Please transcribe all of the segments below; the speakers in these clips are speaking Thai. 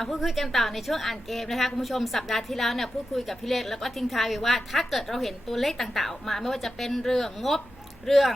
มาพูดคุยกันต่อในช่วงอ่านเกมนะคะคุณผู้ชมสัปดาห์ที่แล้วเนี่ยพูดคุยกับพี่เล็กแล้วก็ทิ้งท้ายไว้ว่า ถ้าเกิดเราเห็นตัวเลขต่างๆออกมา ไม่ว่าจะเป็นเรื่องงบเรื่อง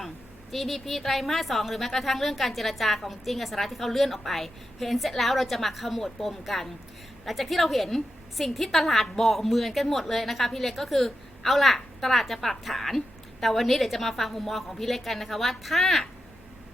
GDP ไตรมาสสองหรือแม้กระทั่งเรื่องการเจรจาของจริงกับสหรัฐที่เขาเลื่อนออกไป เห็นเสร็จแล้วเราจะมาขมวดปมกัน หลังจากที่เราเห็นสิ่งที่ตลาดบอกเหมือนกันหมดเลยนะคะพี่เล็กก็คือเอาล่ะตลาดจะปรับฐาน แต่วันนี้เดี๋ยวจะมาฟังมุมมองของพี่เล็กกันนะคะว่าถ้า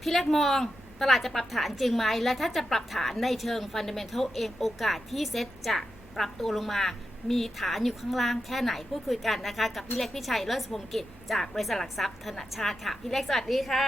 พี่เล็กมอง ตลาดจะปรับฐานจริงไหม และถ้าจะปรับฐานในเชิงฟันเดเมนทัลเองโอกาสที่เซ็ตจะปรับตัวลงมา มีฐานอยู่ข้างล่างแค่ไหนพูดคุยกันนะคะ กับพี่เล็กพี่ชัยเลิศพงกิจจากบริษัทหลักทรัพย์ธนชาติค่ะ พี่เล็กสวัสดีค่ะ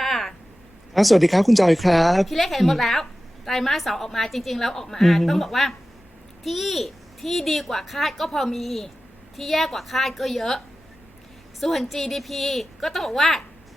ครับสวัสดีครับคุณจอยครับ พี่เล็กเห็นหมดแล้วไตรมาสสองออกมาจริง ๆ แล้วออกมาอือฮึต้องบอกว่าที่ที่ดีกว่าคาดก็พอมี ที่แย่กว่าคาดก็เยอะ ส่วน GDP ก็ต้องบอกว่า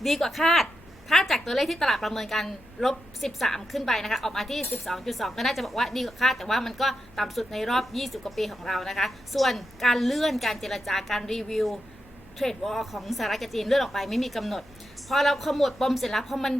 ดีกว่าคาด ถ้าจากตัวเลขที่ตลาดประเมินกัน ลบ 13 ขึ้นไปนะคะ ออกมาที่ 12.2 ก็น่าจะบอกว่าดีกว่าคาดแต่ว่ามันก็ต่ำสุดในรอบ 20 กว่าปีของเรานะคะ ส่วนการเลื่อนการเจรจาการรีวิวเทรดวอลของสหรัฐกับจีนเลื่อนออกไปไม่มีกำหนด พอเราขมวดปมเสร็จแล้วพอมัน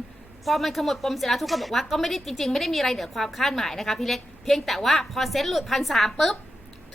พอมันขมวดปมเสร็จแล้วทุกคนบอกว่าก็ไม่ได้จริง ๆ ไม่ได้มีอะไรเหนือความคาดหมายนะคะพี่เล็ก เพียงแต่ว่าพอเซ็ตหลุดพันสามปุ๊บ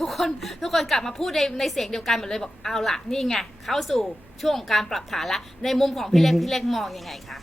ทุกคนทุกคนกลับมาพูดในในเสียงเดียวกันหมดเลยบอกเอาละนี่ไง เข้าสู่ช่วงการปรับฐานละในมุมของพี่เล็กพี่เล็กมองยังไงคะ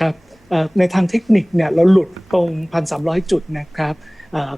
ครับ ในทางเทคนิคเนี่ยเราหลุดตรง 1,300 จุดนะครับ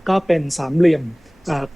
ก็เป็นสามเหลี่ยม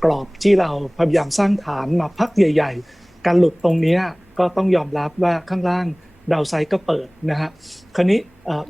กรอบที่เราพยายามสร้างฐานมาพักใหญ่ ๆ การหลุดตรงนี้ก็ต้องยอมรับว่าข้างล่างดาวไซด์ก็เปิดนะฮะคราวนี้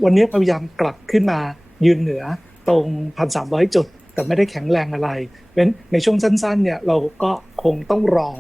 วันนี้พยายามกลับขึ้นมายืนเหนือตรง 1,300 จุด แต่ไม่ได้แข็งแรงอะไรเพราะฉะนั้นในช่วงสั้นๆเนี่ยเราก็คงต้องรอ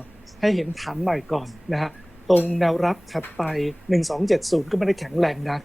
ให้เห็นฐานใหม่ก่อนนะฮะตรงแนวรับถัดไป 1270 ก็ไม่ได้แข็งแรงนัก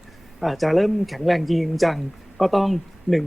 จจะเริ่มแข็งแรงจริงจังก็ต้อง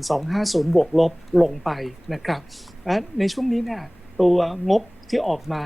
1250 บวกลบลงไปนะครับและในช่วงนี้เนี่ยตัวงบที่ออกมา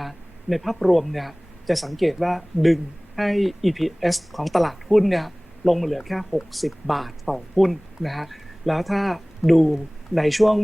ในภาพรวมเนี่ยจะสังเกตว่าดึงให้ EPS ของตลาดหุ้นเนี่ยลงมาเหลือแค่ 60 บาทต่อหุ้นนะฮะแล้วถ้าดูในช่วง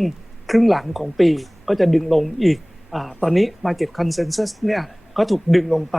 ครึ่งหลังของปีก็จะดึงลงอีกอตอนนี้ Market Consensus เนี่ยก็ถูกดึงลงไป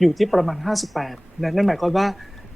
อยู่ที่ประมาณ 58นะนั่นหมายความว่า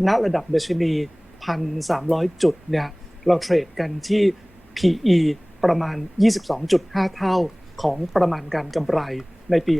ณระดับดัชนี 1,300 จุดเนี่ยเราเทรดกันที่ PE ประมาณ 22.5 เท่าของประมาณการกำไรในปี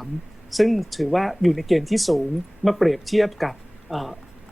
63 ซึ่งถือว่าอยู่ในเกณฑ์ที่สูงเมื่อเปรียบเทียบกับ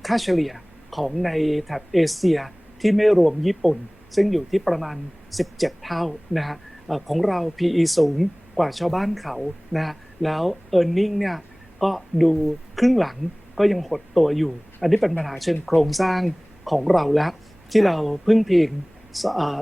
ค่าเฉลี่ยของในแถบเอเชียที่ไม่รวมญี่ปุ่น ซึ่งอยู่ที่ประมาณ 17 เท่านะฮะของเรา PE สูงกว่าชาวบ้านเขานะฮะแล้ว e a r n i n g เนี่ยก็ดูครึ่งหลังก็ยังหดตัวอยู่ อันนี้เป็นปัญหาเชิงโครงสร้าง ของเราแล้ว ที่เราพึ่งพิง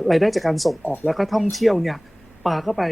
รายได้จากการส่งออกแล้วก็ท่องเที่ยวเนี่ยปาเข้าไป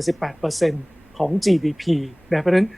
77-78%ของ GDP นะเพราะฉะนั้น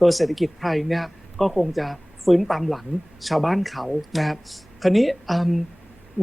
ตัวเศรษฐกิจไทยเนี่ยก็คงจะฟื้นตามหลังชาวบ้านเขานะครับคราวนี้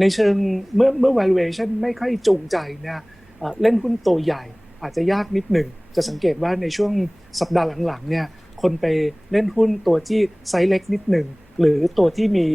ในเชิงเมื่อเมื่อ valuation ไม่ค่อยจูงใจเนี่ยเล่นหุ้นตัวใหญ่อาจจะยากนิดหนึ่ง จะสังเกตว่าในช่วงสัปดาห์หลังๆเนี่ยคนไปเล่นหุ้นตัวที่ไซส์เล็กนิดหนึ่ง หรือตัวที่มี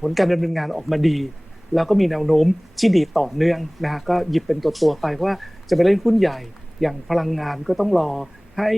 ผลการดำเนินงานออกมาดี แล้วก็มีแนวโน้มที่ดีต่อเนื่องนะฮะก็หยิบเป็นตัวตัวไปว่าจะไปเล่นหุ้นใหญ่อย่างพลังงานก็ต้องรอให้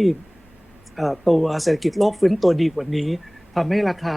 ตัวเศรษฐกิจโลกฟื้นตัวดีกว่านี้ทำให้ราคา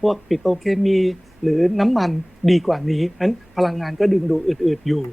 พวกปิโตเคมี หรือน้ำมันดีกว่านี้นั้นพลังงานก็ดึงดูอืดๆอยู่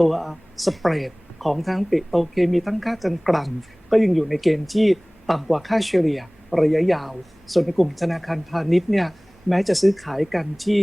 ตัวสเปรดของทั้งปิโตเคมีทั้งค่ากันกลั่นก็ยังอยู่ในเกณฑ์ที่ต่ำกว่าค่าเฉลี่ย ระยะยาว ส่วนในกลุ่มธนาคารพาณิชย์เนี่ยแม้จะซื้อขายกันที่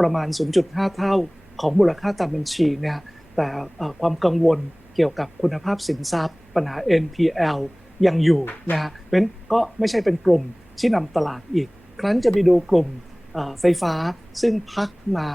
ประมาณ 0.5 เท่าของมูลค่าตามบัญชีเนี่ยแต่ความกังวลเกี่ยวกับคุณภาพสินทรัพย์ ปัญหา NPL ยังอยู่นะฮะเพราะฉะนั้นก็ไม่ใช่เป็นกลุ่มที่นำตลาดอีก ครั้นจะไปดูกลุ่มไฟฟ้าซึ่งพักมา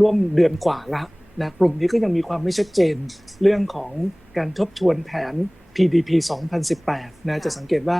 ร่วมเดือนกว่าแล้วนะกลุ่มนี้ก็ยังมีความไม่ชัดเจน เรื่องของการทบทวนแผน PDP 2018นะจะสังเกตว่า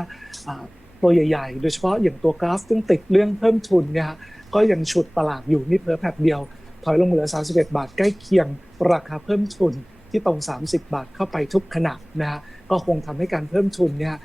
ตัวใหญ่ๆ โดยเฉพาะอย่างตัวกราฟซึ่งติดเรื่องเพิ่มทุนเนี่ยก็ยังฉุดตลาดอยู่นี่เพอแผบเดียว ถอยลงเหลือ 31 บาทใกล้เคียงราคาเพิ่มทุนที่ตรง 30 บาทเข้าไปทุกขณะนะฮะก็คงทำให้การเพิ่มทุนเนี่ย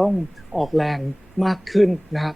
ต้องออกแรงมากขึ้นนะฮะ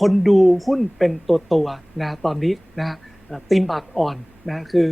คนดูหุ้นเป็นตัวตัวนะตอนนี้นะฮะตีมบาทอ่อนนะคือ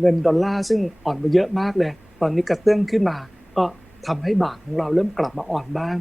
เงินดอลลาร์ซึ่งอ่อนไปเยอะมากเลย ตอนนี้กระเตื้องขึ้นมา ก็ทำให้บาทของเราเริ่มกลับมาอ่อนบ้าง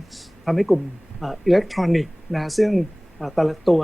ทำให้กลุ่มอิเล็กทรอนิกส์นะซึ่งแต่ละตัว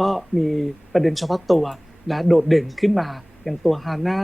ก็มีประเด็นเฉพาะตัวนะโดดเด่นขึ้นมาอย่างตัว HANA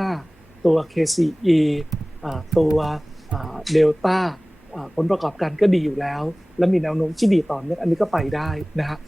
ตัว KCE อ่าตัวเดลต้าผลประกอบการก็ดีอยู่แล้ว และมีแนวโน้มที่ดีต่อเนื่องอันนี้ก็ไปได้นะฮะ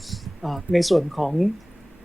ในส่วนของ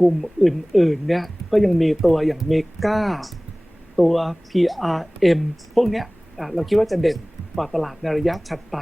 กลุ่มอื่นๆเนี่ยก็ยังมีตัวอย่างเมกาตัว PRM พวกเนี้ยเราคิดว่าจะเด่น กว่าตลาดในระยะถัดไป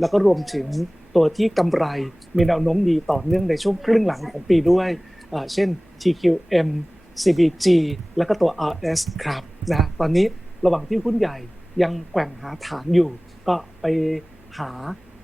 แล้วก็รวมถึงตัวที่กำไรมีแนวโน้มดีต่อเนื่องในช่วงครึ่งหลังของปีด้วย เช่น TQM CBG แล้วก็ตัว RS ครับนะตอนนี้ระหว่างที่หุ้นใหญ่ยังแกว่งหาฐานอยู่ ก็ไปหา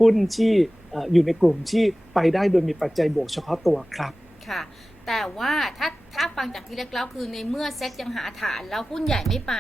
หุ้นที่เอ่ออยู่ในกลุ่มที่ไปได้โดยมีปัจจัยบวกเฉพาะตัวครับ ค่ะ แต่ว่าถ้าถ้าฟังจากที่เล็กแล้วคือในเมื่อเซ็ตยังหาฐานแล้วหุ้นใหญ่ไม่ไป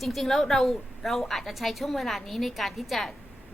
จริง ๆ แล้วเราเราอาจจะใช้ช่วงเวลานี้ในการที่จะ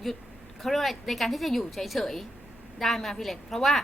หยุดเขาเรียกว่าอะไรในการที่จะอยู่เฉยๆได้ไหมพี่เล็ก เพราะว่า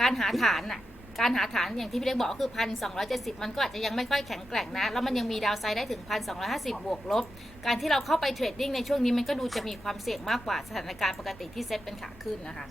การหาฐานน่ะการหาฐานอย่างที่พี่เล็กบอกก็คือพันสองร้อยเจ็ดสิบมันก็อาจจะยังไม่ค่อยแข็งแกร่งนะ แล้วมันยังมีดาวไซด์ได้ถึงพันสองร้อยห้าสิบบวกลบ การที่เราเข้าไปเทรดดิ้งในช่วงนี้มันก็ดูจะมีความเสี่ยงมากกว่าสถานการณ์ปกติที่เซ็ตเป็นขาขึ้นนะคะ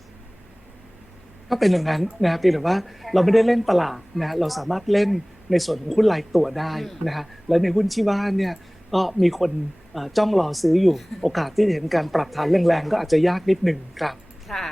ก็เป็นอย่างนั้นนะเพียงแต่ว่าเราไม่ได้เล่นตลาดนะเราสามารถเล่นในส่วนของหุ้นรายตัวได้อืมนะฮะแล้วในหุ้นที่ว่าเนี่ย ก็มีคนเอ่อจ้องรอซื้ออยู่โอกาสที่จะเห็นการปรับฐานแรงๆก็อาจจะยากนิดหนึ่งครับค่ะ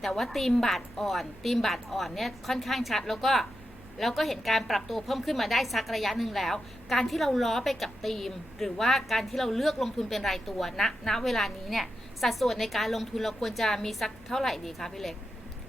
แต่ว่าตีมบาทอ่อนตีมบาทอ่อนเนี่ยค่อนข้างชัดแล้วก็แล้วก็เห็นการปรับตัวเพิ่มขึ้นมาได้สักระยะหนึ่งแล้ว การที่เราล้อไปกับตีม หรือว่าการที่เราเลือกลงทุนเป็นรายตัวณณเวลานี้เนี่ย สัดส่วนในการลงทุนเราควรจะมีสักเท่าไหร่ดีคะพี่เล็ก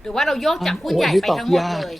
หรือว่าเราโยกจากหุ้นใหญ่ไปทั้งหมดเลย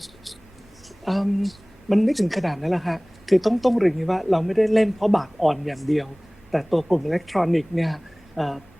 อืมมันไม่ถึงขนาดนั้นแหละฮะ คือต้องต้องเรียนอย่างนี้ว่าเราไม่ได้เล่นเพราะบาทอ่อนอย่างเดียว แต่ตัวกลุ่มอิเล็กทรอนิกส์เนี่ย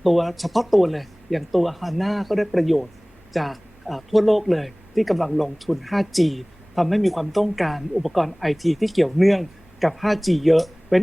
ตัวเฉพาะตัวเลย อย่างตัวฮาน่าก็ได้ประโยชน์จากทั่วโลกเลย ที่กำลังลงทุน 5G ทำให้มีความต้องการอุปกรณ์ IT ที่เกี่ยวเนื่องกับ 5G เยอะ เป็น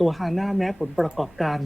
ตัวฮาน่าแม้ผลประกอบการ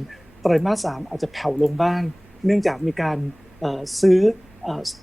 ไตรมาส 3 อาจจะแผ่วลงบ้าง เนื่องจากมีการซื้อ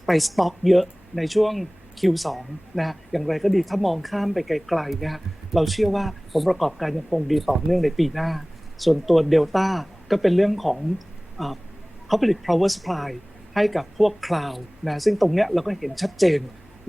ไปสต็อกเยอะในช่วง Q2 นะฮะอย่างไรก็ดีถ้ามองข้ามไปไกลๆนะฮะเราเชื่อว่าผลประกอบการยังคงดีต่อเนื่องในปีหน้า ส่วนตัวเดลต้าก็เป็นเรื่องของเขาผลิต power supply ให้กับพวกคลาวนะซึ่งตรงเนี้ยเราก็เห็นชัดเจน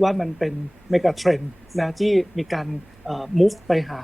ว่ามันเป็นเมกะเทรนนะที่มีการเอ่อ move ไปหา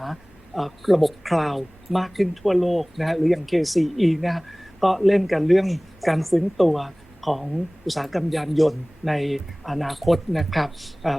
ระบบคลาวมากขึ้นทั่วโลกนะฮะหรืออย่าง KCE นะฮะก็เล่นกันเรื่องการฟื้นตัว ของอุตสาหกรรมยานยนต์ในอนาคตนะครับ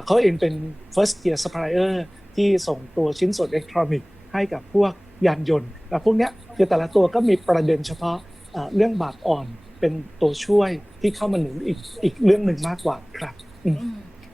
เขาเองเป็น first tier supplier ที่ส่งตัวชิ้นส่วนอิเล็กทรอนิกส์ให้กับพวกยานยนต์แต่พวกนี้คือแต่ละตัวก็มีประเด็นเฉพาะเรื่องบาทอ่อนเป็นตัวช่วยที่เข้ามาหนุนอีกอีกเรื่องหนึ่งมากกว่าครับ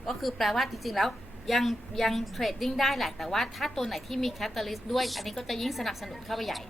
ก็คือแปลว่าจริงๆแล้วยังยังเทรดดิ้งได้แหละ แต่ว่าถ้าตัวไหนที่มีแคตตาลิสต์ด้วย อันนี้ก็จะยิ่งสนับสนุนเข้าไปใหญ่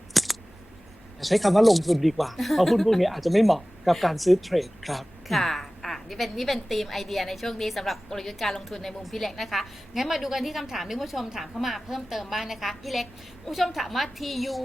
ใช้คำว่าลงทุนดีกว่า เพราะหุ้นพวกนี้อาจจะไม่เหมาะกับการซื้อเทรดครับค่ะอ่านี่เป็นนี่เป็นธีมไอเดียในช่วงนี้สำหรับกลยุทธ์การลงทุนในมุมพี่เล็กนะคะงั้นมาดูกันที่คำถามที่ผู้ชมถามเข้ามาเพิ่มเติมบ้างนะคะพี่เล็กผู้ชมถามว่า TU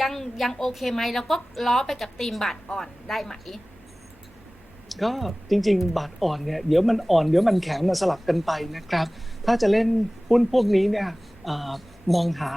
ยังยังโอเคไหมแล้วก็ล้อไปกับธีมบาทอ่อนได้ไหมก็จริง ๆ บาทอ่อนเนี่ยเดี๋ยวมันอ่อนเดี๋ยวมันแข็งมาสลับกันไปนะครับ ถ้าจะเล่นหุ้นพวกนี้เนี่ยเออมองหา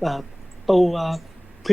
เอ่อตัว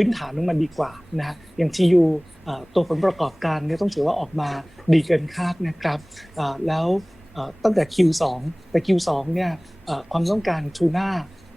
พื้นฐานของมันดีกว่านะฮะอย่าง TU เอ่อตัวผลประกอบการเนี่ยต้องถือว่าออกมาดีเกินคาดนะครับแล้วตั้งแต่ Q2 แต่ Q2 เนี่ยความต้องการทูน่า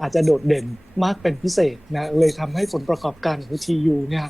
อาจจะโดดเด่นมากเป็นพิเศษนะเลยทำให้ผลประกอบการของ TU เนี่ย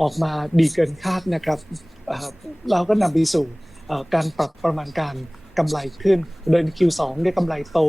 ออกมาดีเกินคาดนะครับเราก็นำไปสู่การปรับประมาณการกำไรขึ้น โดยใน Q2 ได้กำไรโต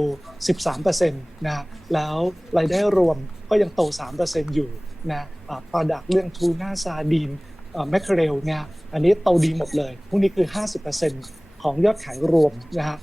13%นะแล้วรายได้รวมก็ยังโต 3%อยู่ นะอ่า product เรื่องทูน่าซาดีนแมคเคเรลเนี่ยอันนี้โตดีหมดเลยพวกนี้คือ 50%ของยอดขายรวมนะฮะ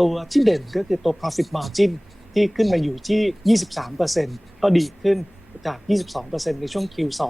ตัวที่เด่นก็คือตัว profit margin ที่ขึ้นมาอยู่ที่ 23%ก็ดีขึ้นจาก 22%ในช่วง Q2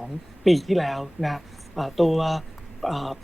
ปีที่แล้วนะตัว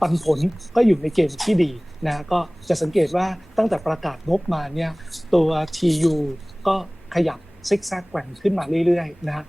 ปันผลก็อยู่ในเกณฑ์ที่ดีนะก็จะสังเกตว่าตั้งแต่ประกาศงบมาเนี่ยตัว TU ก็ขยับซิกแซกแกว่งขึ้นมาเรื่อยๆนะฮะ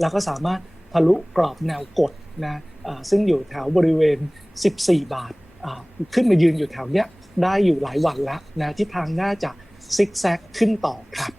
แล้วก็สามารถ ทะลุกรอบแนวกดนะอ่าซึ่งอยู่แถวบริเวณ 14 บาทอ่าขึ้นมายืนอยู่แถวเนี้ยได้อยู่หลายวันแล้วนะที่ทางน่าจะซิกแซกขึ้นต่อครับ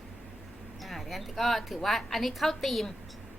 อ่างั้นก็ถือว่าอันนี้เข้าธีม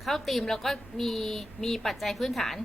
เข้าธีมแล้วก็มีมีปัจจัยพื้นฐาน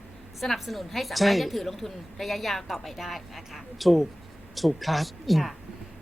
สนับสนุนให้สามารถใช่จะถือลงทุนระยะยาวต่อไปได้นะคะถูกถูกครับอืมค่ะ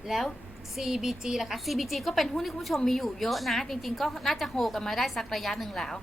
แล้ว CBG ล่ะคะ CBG ก็เป็นหุ้นที่คุณผู้ชมมีอยู่เยอะนะ จริง ๆ ก็น่าจะโฮกันมาได้สักระยะหนึ่งแล้ว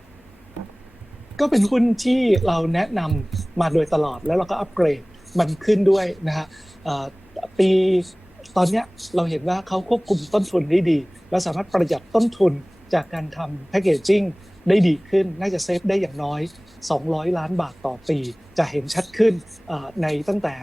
ก็เป็นหุ้นที่เราแนะนำมาโดยตลอดแล้วเราก็อัปเกรดมันขึ้นด้วยนะฮะปีตอนนี้เราเห็นว่าเขาควบคุมต้นทุนได้ดีและสามารถประหยัดต้นทุนจากการทำแพ c เกจจิ้งได้ดีขึ้น น่าจะเซฟได้อย่างน้อย 200 ล้านบาทต่อปี จะเห็นชัดขึ้นในตั้งแต่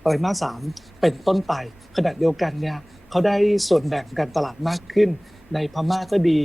ไตรมาสสามเป็นต้นไป ขณะเดียวกันเนี่ยเขาได้ส่วนแบ่งการตลาดมากขึ้น ในพม่าก็ดี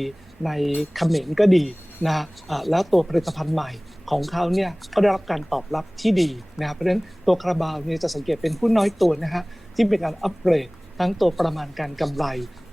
ในเขมรก็ดี นะฮะแล้วตัวผลิตภัณฑ์ใหม่ของเขาเนี่ยก็ได้รับการตอบรับที่ดีนะครับเพราะฉะนั้นตัวคาราบาวเนี่ยจะสังเกตเป็นหุ้นน้อยตัวนะฮะที่เป็นการอัปเกรดทั้งตัวประมาณการกำไร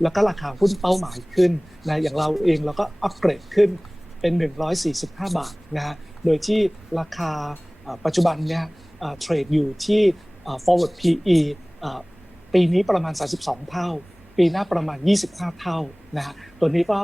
แล้วก็ราคาหุ้นเป้าหมายขึ้นนะอย่างเราเองเราก็อัปเกรดขึ้นเป็น 145 บาทนะฮะโดยที่ราคาปัจจุบันเนี่ยเทรดอยู่ที่อ่า forward PE อ่าปีนี้ประมาณ 32 เท่า ปีหน้าประมาณ 25 เท่านะฮะตัวนี้ก็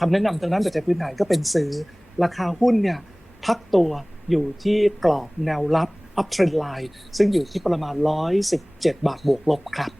คำแนะนำทางด้านปัจจัยพื้นฐานก็เป็นซื้อ ราคาหุ้นเนี่ยพักตัวอยู่ที่กรอบแนวรับ up trend line ซึ่งอยู่ที่ประมาณ 117 บาทบวกลบครับ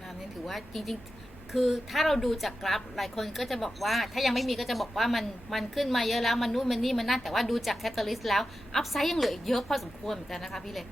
นะนี่ถือว่าจริงๆ คือถ้าเราดูจากกราฟหลายคนก็จะบอกว่า ถ้ายังไม่มีก็จะบอกว่ามันมันขึ้นมาเยอะแล้วมันนู่นมันนี่มันนั่นแต่ว่าดูจากแคตตาลิสต์แล้วอัพไซด์ยังเหลืออีกเยอะพอสมควรเหมือนกันนะคะพี่เล็ก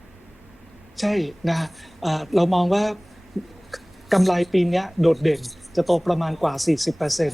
ใช่นะฮะเอ่อเรามองว่ากำไรปีเนี้ยโดดเด่น จะโตประมาณกว่า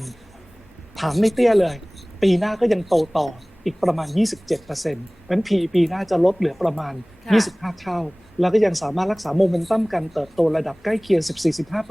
40%ถามไม่เตี้ยเลย ปีหน้าก็ยังโตต่ออีกประมาณ 27%เพราะฉะนั้น PE ปีหน้าจะลดเหลือประมาณค่ะ25 เท่า แล้วก็ยังสามารถรักษาโมเมนตัมการเติบโตระดับใกล้เคียง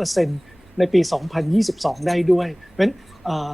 14-15%ในปี 2022 ได้ด้วย เพราะฉะนั้นเอ่อ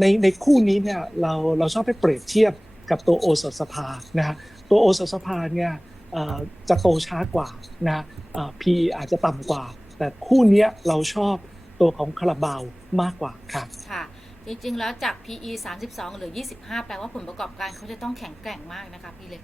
ในในคู่นี้เนี่ยเราเราชอบไปเปรียบเทียบกับตัวโอสถสภานะฮะตัวโอสถสภาเนี่ยเอ่อจะโตช้ากว่านะเอ่อ PE อาจจะต่ำกว่า แต่คู่เนี้ยเราชอบ ตัวของคาราบาวมากกว่าครับค่ะ จริงๆ แล้วจาก PE 32เหรือ 25 แปลว่าผลประกอบการเขาจะต้องแข็งแกร่งมากนะคะพี่เล็ก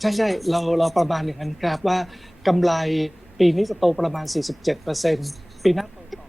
ใช่ใช่เราเราประมาณอย่างนั้นครับว่ากำไรปีนี้จะโตประมาณ 47%ปีหน้าโตต่อ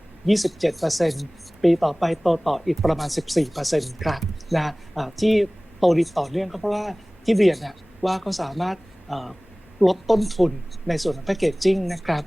27%ปีต่อไปโตต่ออีกประมาณ 14%ครับนะอ่าที่โตดีต่อเนื่องก็เพราะว่าที่เรียนน่ะว่าเขาสามารถเอ่อ ลดต้นทุนในส่วนของแพคเกจจิ้งนะครับ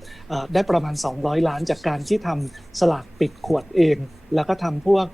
ได้ประมาณ 200 ล้านจากการที่ทำสลากปิดขวดเอง แล้วก็ทำพวก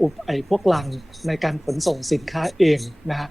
อุปไอพวกลังในการขนส่งสินค้าเองนะฮะ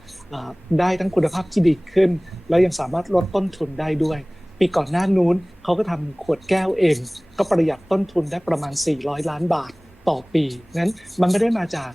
ได้ทั้งคุณภาพที่ดีขึ้น แล้วยังสามารถลดต้นทุนได้ด้วย ปีก่อนหน้านู้นเขาก็ทำขวดแก้วเอง ก็ประหยัดต้นทุนได้ประมาณ 400 ล้านบาทต่อปีนั้นมันไม่ได้มาจาก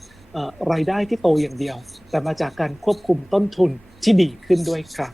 รายได้ที่โตอย่างเดียว แต่มาจากการควบคุมต้นทุนที่ดีขึ้นด้วยครับ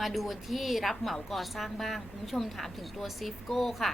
มาดูที่รับเหมาก่อสร้างบ้าง คุณผู้ชมถามถึงตัวซิฟโก้ค่ะ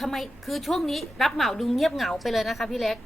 ทำไมคือช่วงนี้รับเหมาดูเงียบเหงาไปเลยนะคะพี่เล็ก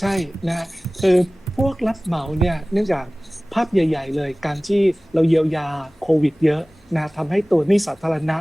ใช่นะคือพวกรับเหมาเนี่ยเนื่องจากภาพใหญ่ ๆ เลยการที่เราเยียวยาโควิดเยอะนะทำให้ตัวนี้สาธารณะ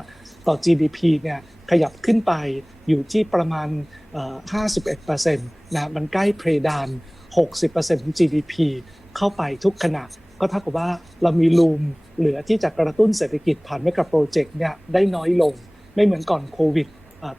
ต่อ GDP เนี่ยขยับขึ้นไปอยู่ที่ประมาณเอ่อ51%นะมันใกล้เพดาน 60%ของ GDP เข้าไปทุกขณะก็เท่ากับว่าเรามีลูม เหลือที่จะกระตุ้นเศรษฐกิจผ่านเมกะโปรเจกต์เนี่ยได้น้อยลง ไม่เหมือนก่อนโควิด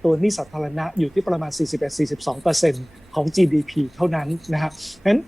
ตัวนี้สาธารณะอยู่ที่ประมาณ 41-42%ของ GDP เท่านั้นนะครับงั้น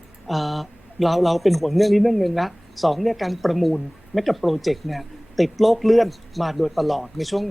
เราเราเป็นห่วงเรื่องนี้เรื่องหนึงละสองเนี่ยการประมูลแมกะโปรเจกต์เนี่ย ติดโลกเลื่อนมาโดยตลอดในช่วง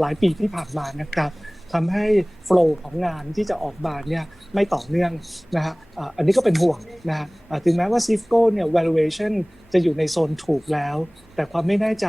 หลายปีที่ผ่านมานะครับทำให้โฟล์ของงานที่จะออกมาเนี่ยไม่ต่อเนื่องนะฮะอันนี้ก็เป็นห่วงนะฮะถึงแม้ว่า Cisco เนี่ย valuation จะอยู่ในโซนถูกแล้ว แต่ความไม่แน่ใจ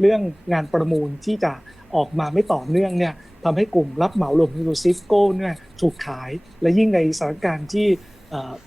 เรื่องงานประมูลที่จะออกมาไม่ต่อเนื่องเนี่ยทำให้กลุ่มรับเหมารวมถึงตัวซิฟโก้เนี่ยถูกขาย และยิ่งในสถานการณ์ที่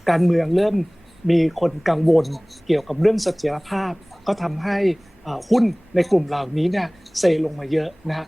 การเมืองเริ่มมีคนกังวลเกี่ยวกับเรื่องเสถียรภาพ ก็ทำให้ หุ้นในกลุ่มเหล่านี้เนี่ยเซลงมาเยอะนะฮะ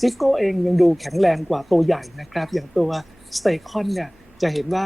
ซิฟโก้เองยังดูแข็งแรงกว่าตัวใหญ่นะครับ อย่างตัวสเตคอนเนี่ยจะเห็นว่า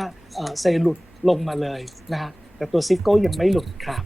เซหลุดลงมาเลยนะฮะแต่ตัวซิฟโก้ยังไม่หลุดครับ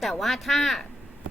แต่ว่าถ้า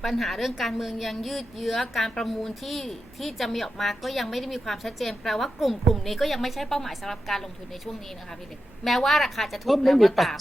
ปัญหาเรื่องการเมืองยังยืดเยื้อการประมูลที่ที่จะมีออกมาก็ยังไม่ได้มีความชัดเจนแปลว่ากลุ่มกลุ่มนี้ก็ยังไม่ใช่เป้าหมายสำหรับการลงทุนในช่วงนี้นะคะพี่เล็กแม้ว่าราคาจะถูก็กไม่แล้วก็ตาม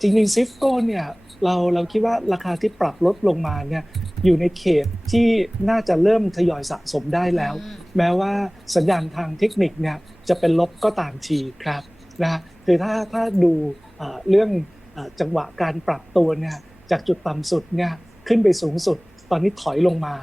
จริงๆซิฟโก้เนี่ยเราเราคิดว่าราคาที่ปรับลดลงมาเนี่ยอยู่ในเขตที่น่าจะเริ่มทยอยสะสมได้แล้วอืมแม้ว่าสัญญาณทางเทคนิคเนี่ยจะเป็นลบก็ตามทีครับนะฮะคือถ้าถ้าดูเอ่อเรื่องเอ่อจังหวะการปรับตัวเนี่ยจากจุดต่ำสุดเนี่ยขึ้นไปสูงสุด ตอนนี้ถอยลงมา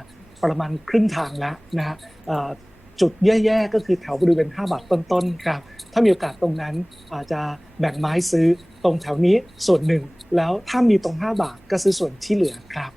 ประมาณครึ่งทางแล้วนะฮะเอ่อ จุดแย่ๆก็คือแถวบริเวณ5บาทต้นๆครับ ถ้ามีโอกาสตรงนั้นอาจจะแบ่งไม้ซื้อตรงแถวนี้ส่วนหนึ่ง แล้วถ้ามีตรง 5 บาทก็ซื้อส่วนที่เหลือครับ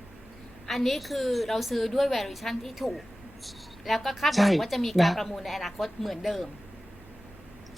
อันนี้คือเราซื้อด้วย valuation ที่ถูก แล้วก็คาดหใช่วังว่าจะมีการนะประมูลในอนาคตเหมือนเดิม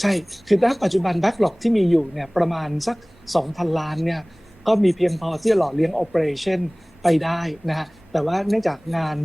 ใช่ คือณปัจจุบันแบ็กหลอกที่มีอยู่เนี่ยประมาณสัก 2,000 ล้านเนี่ยก็มีเพียงพอที่จะหล่อเลี้ยง operation ไปได้นะฮะแต่ว่าเนื่องจากงาน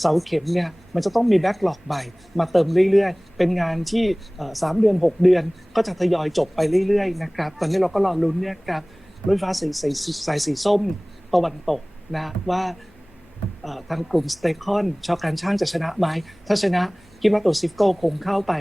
เสาเข็มเนี่ยมันจะต้องมีแบ็กหลอกใหม่มาเติมเรื่อยๆ เป็นงานที่เอ่อสามเดือน 6 เดือนก็จะทยอยจบไปเรื่อยๆนะครับตอนนี้เราก็รอลุ้นเนี่ยครับรถไฟฟ้าสายสายสายสีส้มตะวันตกนะว่าทางกลุ่มสเตคอนชาวการช่างจะชนะไหมถ้าชนะคิดว่าตัวซิฟโก้คงเข้าไป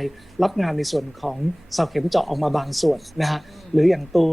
รับงานในส่วนของเสาเข็มเจาะออกมาบางส่วนนะฮะหรืออย่างตัว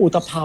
อุตภเปา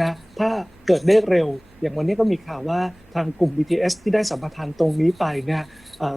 นะถ้าเกิดได้เร็ว อย่างวันนี้ก็มีข่าวว่าทางกลุ่ม BTS ที่ได้สัมปทานตรงนี้ไปเนี่ย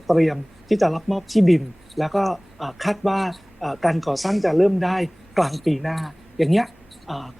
เตรียมที่จะรับมอบที่ดิน แล้วก็คาดว่าการก่อสร้างจะเริ่มได้กลางปีหน้า อย่างเงี้ย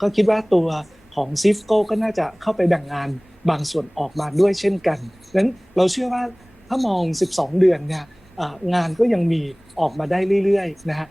ก็คิดว่าตัวของซิฟโก้ก็น่าจะเข้าไปแบ่งงานบางส่วนออกมาด้วยเช่นกันนั้นเราเชื่อว่าถ้ามอง 12 เดือนเนี่ยงานก็ยังมีออกมาได้เรื่อยๆนะฮะ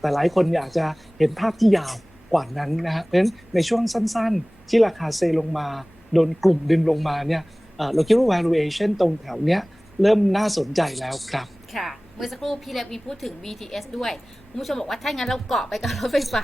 แต่หลายคนอยากจะเห็นภาพที่ยาว กว่านั้นนะฮะเพราะฉะนั้นในช่วงสั้นๆ ที่ราคาเซลงมา โดนกลุ่มดึงลงมาเนี่ยอ่าเราคิดว่า valuation ตรงแถวเนี้ยเริ่มน่าสนใจแล้วครับ ค่ะ เมื่อสักครู่พี่เล็กมีพูดถึง BTS ด้วยคุณผู้ชมบอกว่าถ้างั้นเราเกาะไปกับรถไฟฟ้า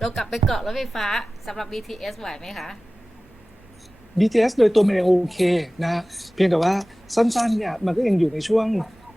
เรากลับไปเกาะรถไฟฟ้าสำหรับ BTS ไหวไหมคะ BTS โดยตัวมันเองโอเคนะฮะเพียงแต่ว่าสั้นๆเนี่ยมันก็ยังอยู่ในช่วง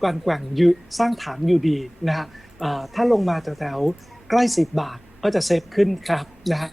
การแกว่งอยู่สร้างฐานอยู่ดีนะฮะอ่าถ้าลงมาแถวๆใกล้ 10 บาท ก็จะเซฟขึ้นครับนะฮะ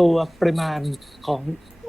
ตัวปริมาณของ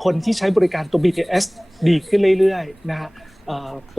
คนที่ใช้บริการตัว BTS ดีขึ้นเรื่อยๆนะฮะ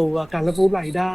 ตัวการรับรู้รายได้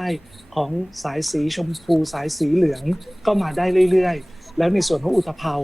ของสายสีชมพูสายสีเหลืองก็มาได้เรื่อยๆ แล้วในส่วนของอุตภเปา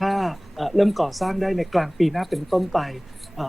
ถ้าเริ่มก่อสร้างได้ในกลางปีหน้าเป็นต้นไป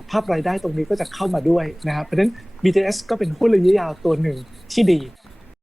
ภาพรายได้ตรงนี้ก็จะเข้ามาด้วยนะครับเพราะฉะนั้น BTS ก็เป็นหุ้นระยะยาวตัวหนึ่งที่ดี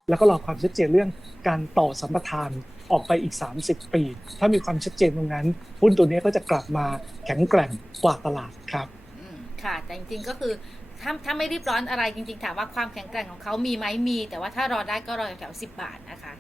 แล้วก็รอความชัดเจนเรื่องการต่อสัมปทาน ออกไปอีก 30 ปี ถ้ามีความชัดเจนตรงนั้น หุ้นตัวนี้ก็จะกลับมาแข็งแกร่งกว่าตลาดครับอืมค่ะ แต่จริงๆก็คือถ้าถ้าไม่รีบร้อนอะไรจริงๆ ถามว่าความแข็งแกร่งของเขามีไหมมี แต่ว่าถ้ารอได้ก็รอแถวๆ10บาทนะคะ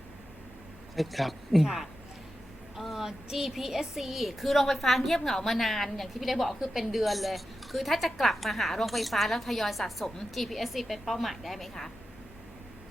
ใช่ครับอืมค่ะเอ่อ GPSC คือโรงไฟฟ้าเงียบเหงามานาน อย่างที่พี่ได้บอกคือเป็นเดือนเลย คือถ้าจะกลับมาหาโรงไฟฟ้าแล้วทยอยสะสม GPSC เป็นเป้าหมายได้ไหมคะ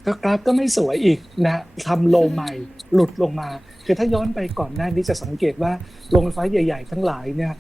ก็กราฟก็ไม่สวยอีกนะทำโลใหม่หลุดลงมา คือถ้าย้อนไปก่อนหน้านี้จะสังเกตว่าโรงไฟฟ้าใหญ่ ๆ ทั้งหลายเนี่ย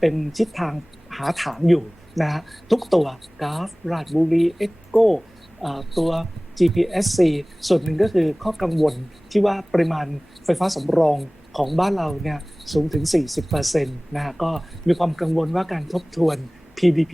เป็นทิศทางหาฐานอยู่นะฮะทุกตัวกราฟราดบุรีเอ็กโกตัว GPSC ส่วนหนึ่งก็คือข้อกังวลที่ว่าปริมาณไฟฟ้าสำรองของบ้านเราเนี่ยสูงถึง 40%นะฮะก็มีความกังวลว่าการทบทวน PDP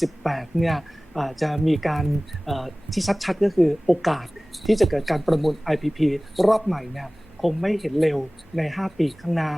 2018 เนี่ยอาจะมีการที่ชัดๆ ก็คือโอกาสที่จะเกิดการประมูล IPP รอบใหม่เนี่ยคงไม่เห็นเร็วใน 5 ปีข้างหน้า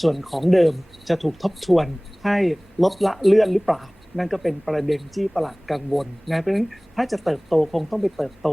ส่วนของเดิมจะถูกทบทวนให้ลดละเลื่อนหรือเปล่า นั่นก็เป็นประเด็นที่ตลาดกังวลนะเพราะฉะนั้นถ้าจะเติบโตคงต้องไปเติบโต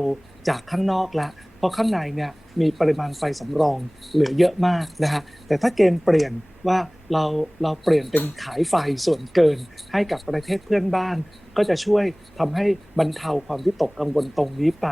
จากข้างนอกล้วเพราะข้างในเนี่ยมีปริมาณไฟสำรองเหลือเยอะมากนะฮะแต่ถ้าเกมเปลี่ยน ว่าเราเราเปลี่ยนเป็นขายไฟส่วนเกินให้กับประเทศเพื่อนบ้าน ก็จะช่วยทำให้บรรเทาความวิตกกังวลตรงนี้ไป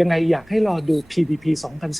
ยังไงอยากให้รอดู PDP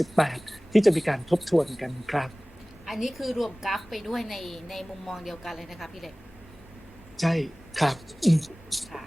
2018 ที่จะมีการทบทวนกันครับ อันนี้คือรวมกราฟไปด้วยในในมุมมองเดียวกันเลยนะคะพี่เล็กใช่ครับอืมค่ะ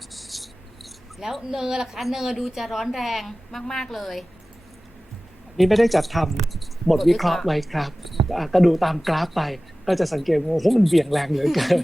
แล้วเนอร์ล่ะคะ เนอร์ดูจะร้อนแรงมาก ๆ เลย นี่ไม่ได้จัดทำบทวิเคราะห์ไว้ครับอ่าก็ดูตามกราฟไป ก็จะสังเกตว่าโอ้โหมันเบี่ยงแรงเหลือเกิน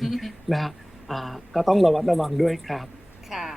นะฮะอ่าก็ต้องระวัดระวังด้วยครับ ค่ะ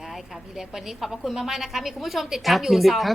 ได้ค่ะพี่เล็กวันนี้ขอบพระคุณมากๆนะคะ มีคุณผู้ชมติดครัตามบอยู่ยินดีครับ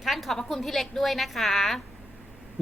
250 ท่านขอบพระคุณพี่เล็กด้วยนะคะ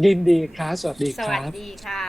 ยินดีครับสวัสดีสควัสรับดีค่ะ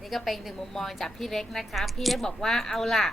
นี่ก็เป็นหนึ่งมุมมองจากพี่เล็กนะคะ พี่เล็กบอกว่าเอาล่ะ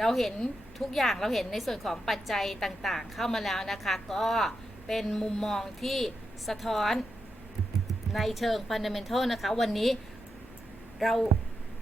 เราเห็นทุกอย่างเราเห็นในส่วนของปัจจัยต่างๆ เข้ามาแล้วนะคะ ก็ เป็นมุมมองที่สะท้อนในเชิงฟันเดเมนทัลนะคะ วันนี้เรา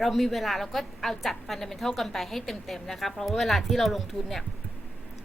เรามีเวลาเราก็เอาจัดฟันเดเมนทัลกันไปให้เต็มๆนะคะ เพราะว่าเวลาที่เราลงทุนเนี่ย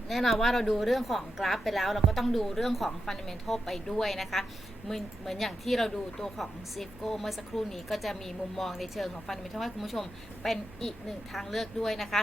แน่นอนว่าเราดูเรื่องของกราฟไปแล้ว เราก็ต้องดูเรื่องของฟันเดเมนทัลไปด้วยนะคะเหมือนเหมือนอย่างที่เราดูตัวของซิฟโกเมื่อสักครู่นี้ก็จะมีมุมมองในเชิงของฟันเดเมนทัลให้คุณผู้ชมเป็นอีกหนึ่งทางเลือกด้วยนะคะ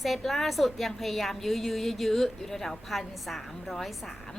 เซตล่าสุดยังพยายามยื้อยื้อยื้อยื้ออยู่แถวพันสามร้อยสาม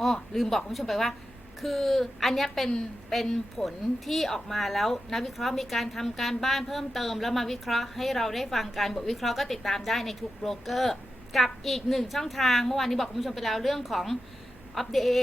อ๋อลืมบอกคุณผู้ชมไปว่า คืออันนี้เป็นเป็นผลที่ออกมาแล้วนักวิเคราะห์มีการทำการบ้านเพิ่มเติม แล้วมาวิเคราะห์ให้เราได้ฟังการบทวิเคราะห์ก็ติดตามได้ในทุกโบรกเกอร์ กับอีกหนึ่งช่องทางเมื่อวานนี้บอกคุณผู้ชมไปแล้วเรื่องของ of day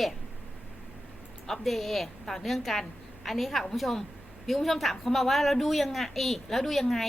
of day ต่อเนื่องกัน อันนี้ค่ะคุณผู้ชมมีคุณผู้ชมถามเข้ามาว่าเราดูยังไงแล้วดูยังไง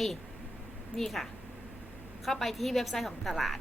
นี่ค่ะ เข้าไปที่เว็บไซต์ของตลาด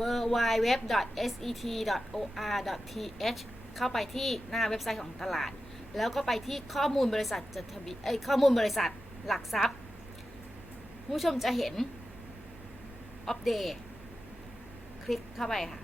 www.set.or.th เข้าไปที่หน้าเว็บไซต์ของตลาด แล้วก็ไปที่ข้อมูลบริษัทจดทะเบียนข้อมูลบริษัทหลักทรัพย์ ผู้ชมจะเห็น update คลิกเข้าไปค่ะ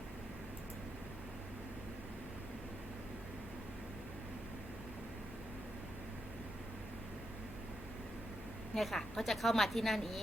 เนี่ยค่ะ ก็จะเข้ามาที่หน้านี้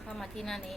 เข้ามาที่หน้านี้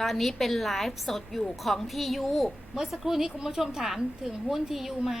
ตอนนี้เป็นไลฟ์สดอยู่ของทียูเมื่อสักครู่นี้คุณผู้ชมถามถึงหุ้นทียูมา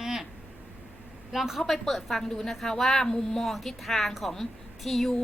ลองเข้าไปเปิดฟังดูนะคะว่ามุมมองทิศทางของทียู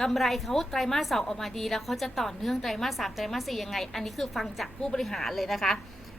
กำไรเขาไตรมาสสองออกมาดี แล้วเขาจะต่อเนื่องไตรมาสสามไตรมาสสี่ยังไง อันนี้คือฟังจากผู้บริหารเลยนะคะ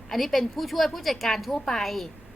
อันนี้เป็นผู้ช่วยผู้จัดการทั่วไป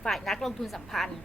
ฝ่ายนักลงทุนสัมพันธ์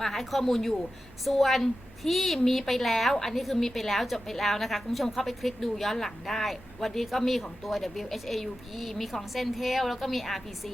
มาให้ข้อมูลอยู่ ส่วนที่มีไปแล้ว อันนี้คือมีไปแล้วจบไปแล้วนะคะ คุณผู้ชมเข้าไปคลิกดูย้อนหลังได้ วันนี้ก็มีของตัว WHAUP มีของ Centel แล้วก็มี RPC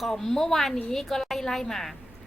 ของเมื่อวานนี้ก็ไล่ไล่มา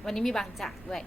วันนี้มีบางจากด้วย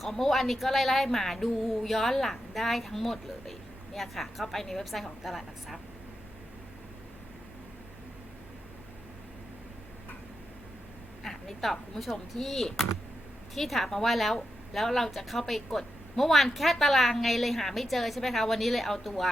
ของเมื่อวานนี้ก็ไล่ไล่มาดูย้อนหลังได้ทั้งหมดเลย เนี่ยค่ะ เข้าไปในเว็บไซต์ของตลาดหลักทรัพย์อะนี่ตอบคุณผู้ชมที่ ที่ถามมาว่าแล้วแล้วเราจะเข้าไปกดเมื่อวานแค่ตารางไงเลยหาไม่เจอใช่ไหมคะวันนี้เลยเอาตัว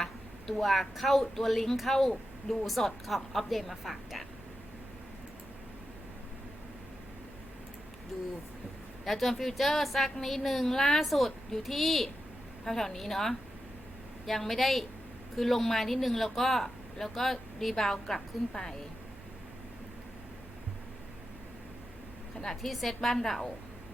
ตัวเข้าตัวลิงก์เข้าดูสดของอัปเดตมาฝากกัน ดูแล้วจนฟิวเจอร์สักนิดหนึ่งล่าสุดอยู่ที่แถวๆนี้เนาะยังไม่ได้คือลงมานิดนึงแล้วก็แล้วก็รีบาวกลับขึ้นไป ขณะที่เซตบ้านเรา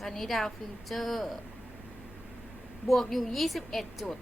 ตอนนี้ดาวฟิวเจอร์ บวกอยู่ 21 จุด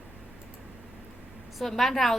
ส่วนบ้านเรา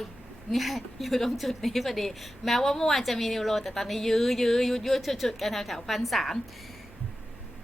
เนี่ยอยู่ตรงจุดนี้พอดี แม้ว่าเมื่อวานจะมีนิวโร แต่ตอนนี้ยื้อยื้อยุดยุดชุดชุดกันแถวแถวพันสาม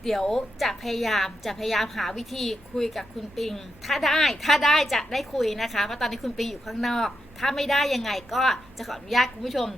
เดี๋ยวจะพยายามจะพยายามหาวิธีคุยกับคุณปิง ถ้าได้ถ้าได้จะได้คุยนะคะ เพราะตอนนี้คุณปิงอยู่ข้างนอก ถ้าไม่ได้ยังไงก็จะขออนุญาตคุณผู้ชม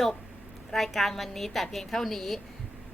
จบรายการวันนี้แต่เพียงเท่านี้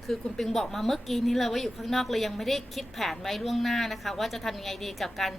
คือคุณปิงบอกมาเมื่อกี้นี้เลยว่าอยู่ข้างนอกเลยยังไม่ได้คิดแผนไว้ล่วงหน้านะคะ ว่าจะทำยังไงดีกับการ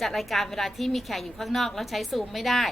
จัดรายการเวลาที่มีแขกอยู่ข้างนอกแล้วใช้ซูมไม่ได้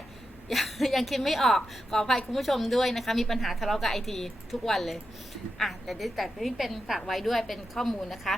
ยังยังคิดไม่ออกขออภัยคุณผู้ชมด้วยนะคะ มีปัญหาทะเลาะกับไอทีทุกวันเลยอะแต่แต่นี่เป็นฝากไว้ด้วยเป็นข้อมูลนะคะ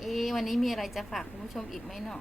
เอวันนี้มีอะไรจะฝากคุณผู้ชมอีกไหมหนอ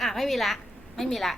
อะไม่มีละไม่มีละ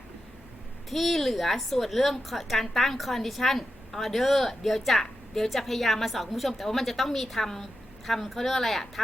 ที่เหลือส่วนเรื่องการตั้ง condition order เดี๋ยวจะ เดี๋ยวจะพยายามมาสอนคุณผู้ชม แต่ว่ามันจะต้องมีทำทำเขาเรียกอะไรอะท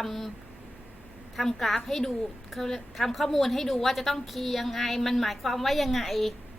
ำทำกราฟให้ดูเขาทำข้อมูลให้ดูว่าจะต้องคีย์ยังไง มันหมายความว่ายังไง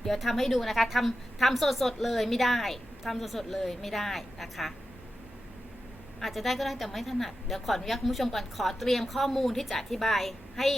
เดี๋ยวทำให้ดูนะคะทำทำสดสดๆเลยไม่ได้ทำสดสดๆเลยไม่ได้นะคะ อาจจะได้ก็ได้แต่ไม่ถนัดเดี๋ยวขออนุญาตคุณผู้ชมก่อนขอเตรียมข้อมูลที่จะอธิบายให้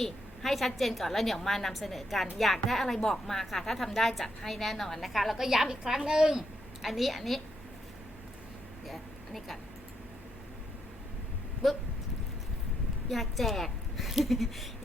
ให้ชัดเจนก่อนแล้วเดี๋ยวมานำเสนอกัน อยากได้อะไรบอกมาค่ะ ถ้าทำได้จัดให้แน่นอนนะคะ แล้วก็ย้ำอีกครั้งหนึ่งอันนี้อันนี้ เดี๋ยวอันนี้ก่อนปึ๊บ อยากแจก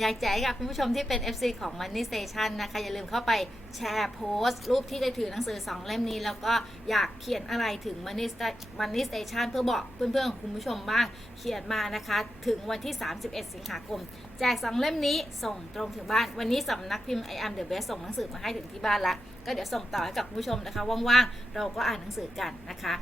อยากแจกกับคุณผู้ชมที่เป็น FC ของ Money Station นะคะ อย่าลืมเข้าไปแชร์โพสต์ รูปที่ได้ถือหนังสือ 2 เล่มนี้ แล้วก็อยากเขียนอะไรถึง Money Sta- Money Station เพื่อบอกเพื่อนๆของคุณผู้ชมบ้าง เขียนมานะคะ ถึงวันที่ 31 สิงหาคม แจก 2 เล่มนี้ส่งตรงถึงบ้าน วันนี้สำนักพิมพ์ I am the best ส่งหนังสือมาให้ถึงที่บ้านละก็เดี๋ยวส่งต่อให้กับคุณผู้ชมนะคะ ว่างๆ เราก็อ่านหนังสือกันนะคะ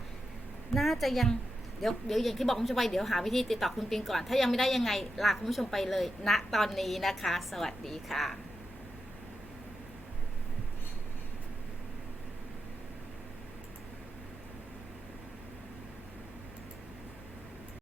น่าจะยัง ดี๋ยวเดี๋ยวอย่างที่บอกคุณผู้ชมไปเดี๋ยวหาวิธีติดต่อคุณปิงก่อน ถ้ายังไม่ได้ยังไงลาคุณผู้ชมไปเลยณตอนนี้นะคะ สวัสดีค่ะ